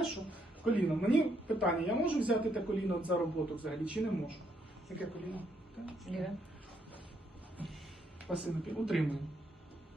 Хорошо. Коліно. Мені питання, я можу взяти те коліно за роботу взагалі чи не можу? Яке коліно? Ліве. Пасивно пі-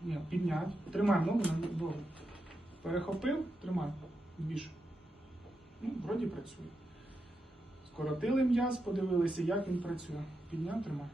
Ні, піднять. Тримай ногу на ногу. Перехопив, тримай. Більше. Ну, вроді працює. Скоротили м'яз, подивилися, як він працює. Підняв, тримай.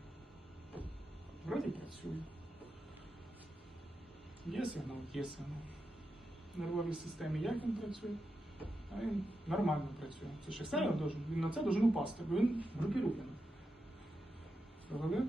Вроді працює. Є сигнал? Є сигнал. В нервовій системі як він працює? А він нормально працює. Це ж все должен, він на це должен упасти, бо він групірує. Зробили?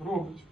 Робить.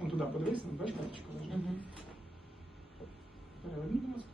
Вон туди подивись, там бачиш карточка лежить. Угу. Переверни, будь ласка.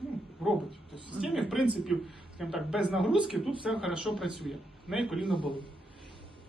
Ну, робить. Тобто в системі, в принципі, скажімо так, без нагрузки тут все хорошо працює. В неї коліно болить.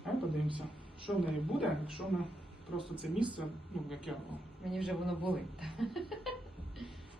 Давай подивимося, що в неї буде, якщо ми просто це місце, ну, яке воно Мені вже воно болить.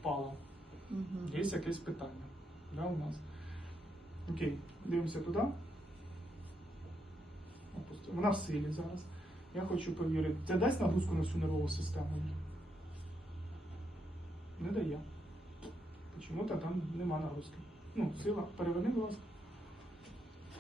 Впало. Є якесь питання. Да, у нас. Окей, дивимося туди. Вона в силі зараз. Я хочу повірити. Це дасть нагрузку на всю нервову систему? Не дає. Чому-то там нема нагрузки. Ну, сила, переверни, будь ласка.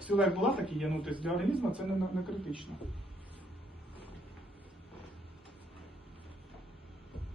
Сила як була, так і є. Ну, тобто для організму це не, не критично.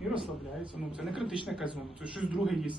І розслабляється. Ну, це не критична якась зона. Це щось друге є,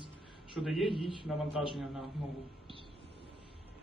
що дає їй навантаження на ногу.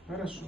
Хорошо.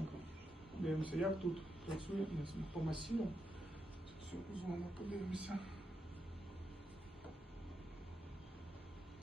Дивимося, як тут працює. Ми помасіємо. Цю зону подивимося.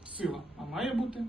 Сила. А має бути?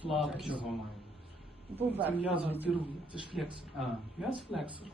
Слаб чого має? Це м'яз групірує. Це ж флексор. М'яз флексор.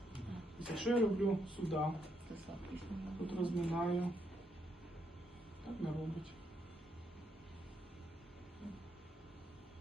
Якщо я роблю сюди, тут розминаю, так не робить.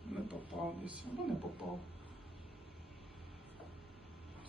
Не попав десь, або не попав.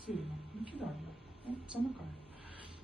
Сильно, не кидаю. Ну, замикаю.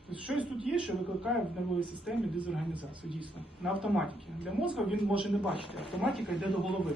Тобто щось тут є, що викликає в нервовій системі дезорганізацію, дійсно. На автоматиці. Для мозку він може не бачити. Автоматика йде до голови.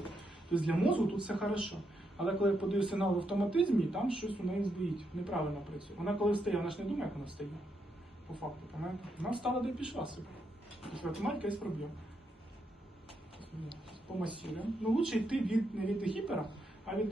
Тобто для мозку тут все хорошо. Але коли я подаю сигнал в автоматизмі, там щось у неї збоїть, неправильно працює. Вона коли встає, вона ж не думає, як вона встає. По факту, пам'ятаєте? Вона встала де пішла собі. Тобто автоматика є проблема. Помасіруємо. Ну, лучше йти від, не від гіпера, а від.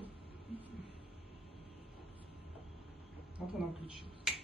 От вона включилась.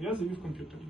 Я завів комп'ютері.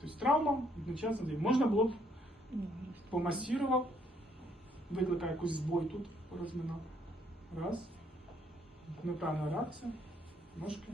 Тобто травма одночасно завів. Можна було б помасірував, викликає якийсь збой тут, порозминав. Раз. Неправильна реакція. Ножки.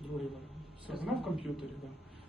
Другий варіант. Все, вона в комп'ютері, так. Да.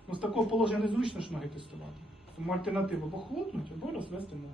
Ну, з такого положення незручно ж ноги тестувати. Тому альтернатива або хлопнути, або розвести ногу.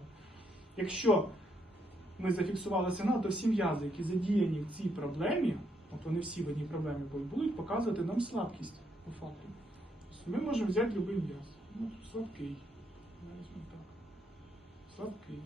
Якщо ми зафіксували сигнал, то всі м'язи, які задіяні в цій проблемі, от вони всі в одній проблемі будуть, будуть показувати нам слабкість по факту. Тобто Ми можемо взяти будь-який м'яз. Ну, слабкий. Так. Слабкий.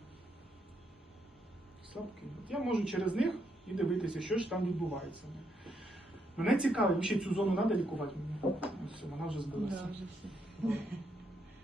Слабкий. От я можу через них і дивитися, що ж там відбувається. Мене цікавить, взагалі цю зону треба лікувати мені. Все, вона вже збилася.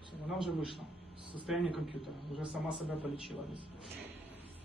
Все, вона вже вийшла з состояння комп'ютера, вже сама себе полічила десь.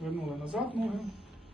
Вернула назад ноги,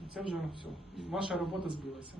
і це вже все. Ваша робота збилася.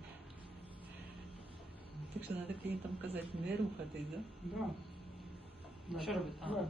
Так що треба клієнтам казати, не рухатись, да? Да. Да. Що робити? Да.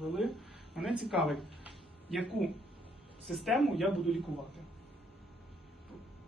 Ввели. Мене цікавить, яку систему я буду лікувати.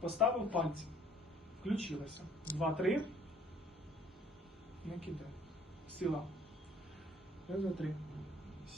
Поставив пальці, включилася. Два-три. Не кидай. Сила. Раз, два, три.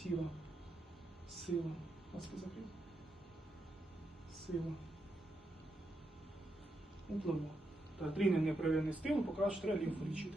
Сила. Сила. Ласка закрив. Сила. Уплило. Та трійний непровірений стил, покажу, що треба лімфу лічити.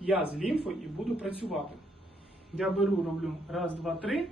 Я з лімфою і буду працювати. Я беру, роблю раз, два, три.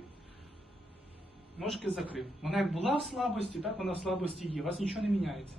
Ножки закрив. Вона як була в слабості, так вона в слабості є. У вас нічого не міняється.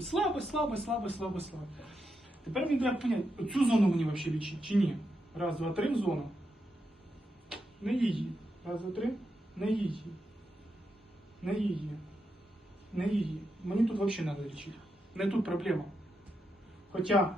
Слабость, слабость, слабость, слабость, слабость. Тепер мені треба поняти, цю зону мені взагалі лічити чи ні. Раз, два, три в зону. Не її. Раз, два, три. Не її. Не її. Не її. Мені тут взагалі треба лічити. Не тут проблема. Хоча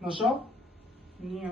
нажав. Ні.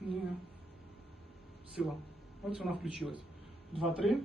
Ні. Сила. Ось вона включилась. Два-три.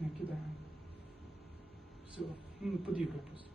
Не кидаємо. Сила. Ну, подіграй просто.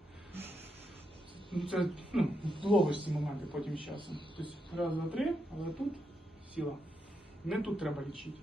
Ну, це ну, ловиш ці моменти потім з часом. Тобто раз, два, три, але тут сила. Не тут треба лічити.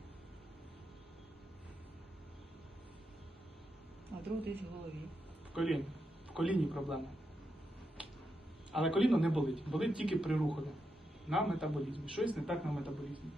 А друг десь в голові. В коліні. В коліні проблема. Але коліно не болить. Болить тільки при рухові. На метаболізмі. Щось не так на метаболізмі.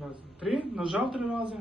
Раз, два, три. Нажав три рази.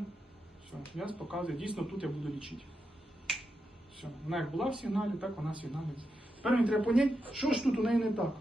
Все, я показую. Дійсно, тут я буду лічити. Все. Вона як була в сигналі, так вона в сигналі. Тепер мені треба поняти, що ж тут у неї не так.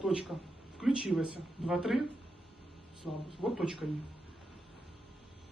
Точка. Включилася. Два, три. Слабость. От точка є.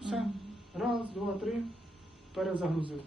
Все. Раз, два, три. Перезагрузив.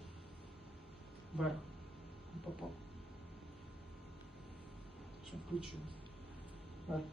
Вверх. Попав. Все, включилось. Вверх.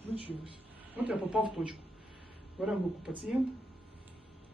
Включилось. От я попав в точку. Беремо руку пацієнта.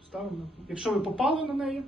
Ставимо. Якщо ви попали на неї,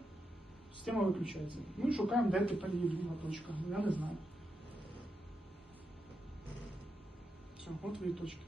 система виключається. Ну і шукаємо, де тепер її друга точка. Я не знаю. Все, от твої точки.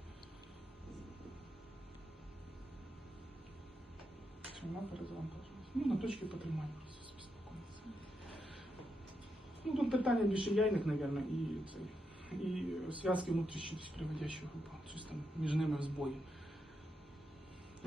Все, вона перезавантажилась. Ну, на точці потримай просто собі спокійно. Ну, тут питання більше яйник, мабуть, і цей. І зв'язки внутрішні приводяща група. Щось там між ними в збої.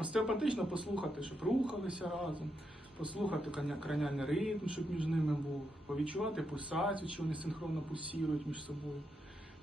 Остеопатично послухати, щоб рухалися разом, послухати краніальний ритм, щоб між ними був, повідчувати пульсацію, чи вони синхронно пульсірують між собою.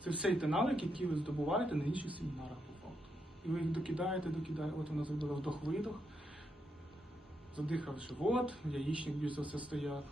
Це все й те навики, які ви здобуваєте на інших семінарах по факту. І ви їх докидаєте, докидаєте. От вона зробила вдох-видох, задихав живот, яєчник більш за все стояв.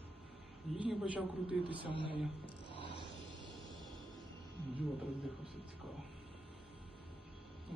Яєчник почав крутитися в неї. Живот роздихався, цікаво.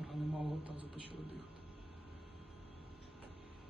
Органи малого тазу почали дихати.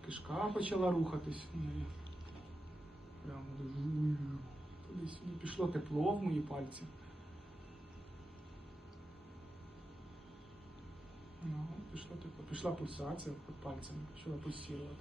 Кишка почала рухатись в неї. Прямо туди-сюди. Пішло тепло в мої пальці. Ну, пішло тепло. Пішла пульсація під пальцями, почала пульсувати.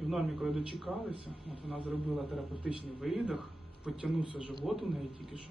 І в нормі, коли дочекалися, от вона зробила терапевтичний видих, потягнувся живот у неї тільки що.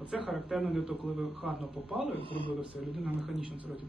Оце характерно для того, коли ви гарно попали, зробили все, людина механічно це робить.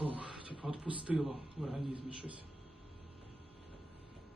Фух, типу, відпустило в організмі щось.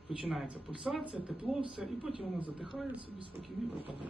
Починається пульсація, тепло, все, і потім вона затихає собі спокійно і пропадає.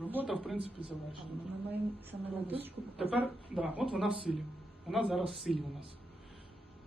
Робота, в принципі, завершена. Ми маємо саме на. Тепер, да, от вона в силі. Вона зараз в силі у нас.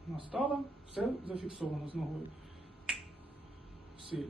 Вона стала, все зафіксовано з ногою. В силі.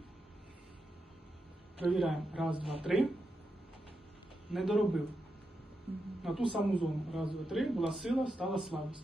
Перевіряємо. Раз, два, три. Не доробив. На ту саму зону. Раз, два, три. Була сила, стала слабість.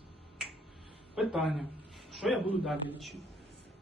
Питання. Що я буду далі лічити?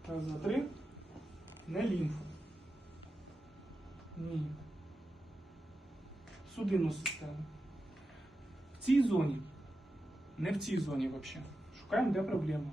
Раз, два, три. Не лімфа. Ні. Судинну систему. В цій зоні. Не в цій зоні взагалі. Шукаємо, де проблема.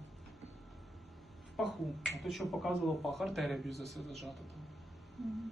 В паху. А то, що показувало пах, артерія більш за все зажата там.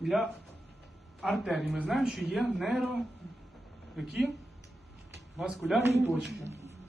Для артерій ми знаємо, що є нейро... які? Васкулярні точки.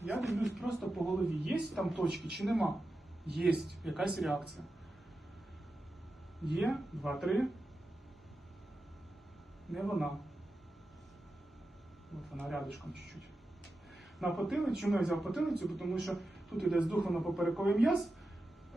Я дивлюсь просто по голові. Є там точки чи нема? Є якась реакція. Є, два, три. Не вона. От вона рядышком чуть-чуть. На потилиці, чому я взяв потилицю? Тому що тут іде здухлено-поперековий м'яз,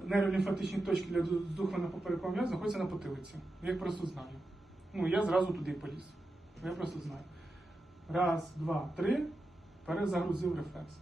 нейролімфатичні точки для здухлено-поперекового м'язу знаходяться на потилиці. Я їх просто знаю. Ну, я зразу туди поліз. Я просто знаю. Раз, два, три. Перезагрузив рефлекс.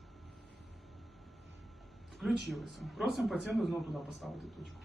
Включилося. Просимо пацієнта знову туди поставити точку.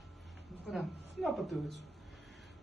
Куди? На потилицю.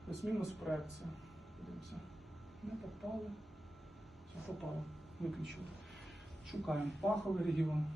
Плюс-мінус проекція. Подивимося. Не попало. Все, попало. Виключили. Шукаємо паховий регіон.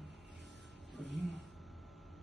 Коліно.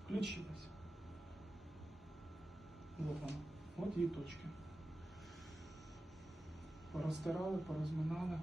Включилося. От воно. От її точки. Порозтирали, порозминали,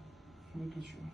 виключили.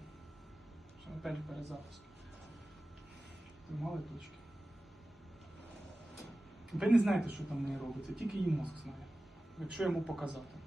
Все, опять перезапуск. Тримали точки. Ви не знаєте, що там в неї робиться, тільки її мозк знає. Якщо йому показати.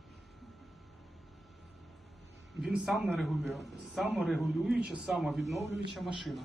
Він сам не регулює, саморегулююча, самовідновлююча машина.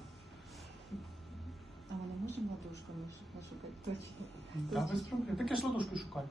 А ми не можемо ладошками щоб нашукати точки? Та без проблем. Таке ж ладошку шукай.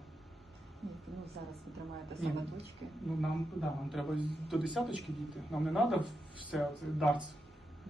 Ні, ну зараз ви тримаєте Ні. точки. Ну нам, да, нам треба до десяточки дійти. Нам не треба все, це дартс.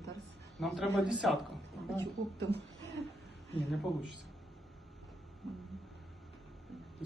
Зараз Нам треба десятка. хочу оптом. Ні, не вийде.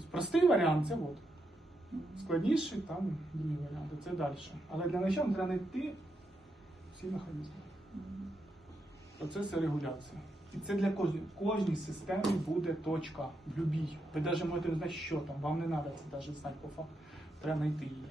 Тобто простий варіант це от. Складніший там другі варіанти, це далі. Але для начала треба знайти всі механізми. Процеси регуляції. І це для кожної. В кожній системі буде точка. В любій. Ви навіть можете не знати, що там. Вам не треба це навіть знати по факту. Треба знайти її.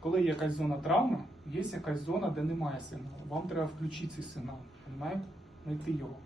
Коли є якась зона травми, є якась зона, де немає сигналу. Вам треба включити цей сигнал. Понимаєте? Знайти його.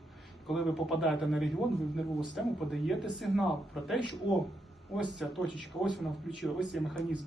Коли ви попадаєте на регіон, ви в нервову систему подаєте сигнал про те, що о, ось ця точечка, ось вона включила, ось цей механізм.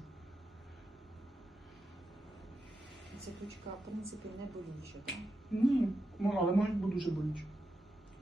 Ця точка, в принципі, не болюча, так? Ні, ну, але може бути дуже болюче.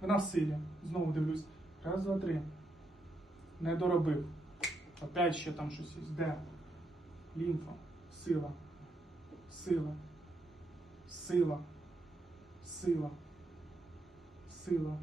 Вона в силі. Знову дивлюсь. Раз, два, три. Не доробив. Опять ще там щось є. Де? Лімфа. Сила. Сила. Сила. Сила. Сила.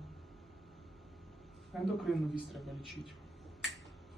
Ендокринну вість треба лічити.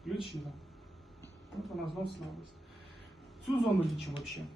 Включила. От вона знов слабость. Цю зону лічимо взагалі.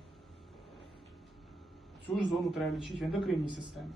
Цю ж зону треба лічити в ендокринній системі.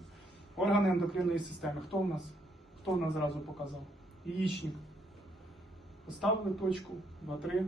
Органи ендокринної системи. Хто в нас? Хто в нас зразу показав? Яєчник. Поставили точку, два, три.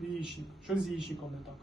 Яєчник. Що з яєчником не так?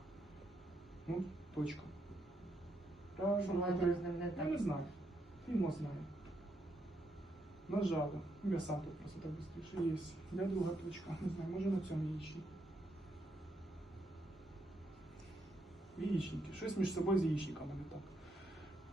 Ну, точка. Раз, два, три. Я не знаю. Фімо знає. Нажали. Я сам тут просто так швидше є. Де друга точка? Не знаю, може на цьому яєчнику. Яєчники. Щось між собою з яєчниками не так.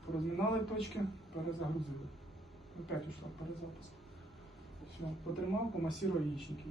Порозмінали точки, перезагрузили. Опять ушла перезапуск. Все, потримав, помасірував яєчники.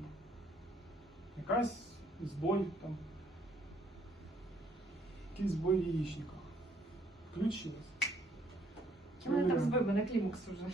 Якась збой там. Якийсь збой в яєчниках. Включилось. У мене там збив, мене клімакс уже.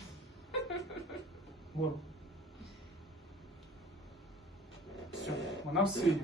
Вон. Все, вона в силі.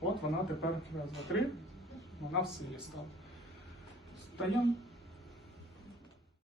От вона тепер раз, два, три. Вона в силі стала. Стаємо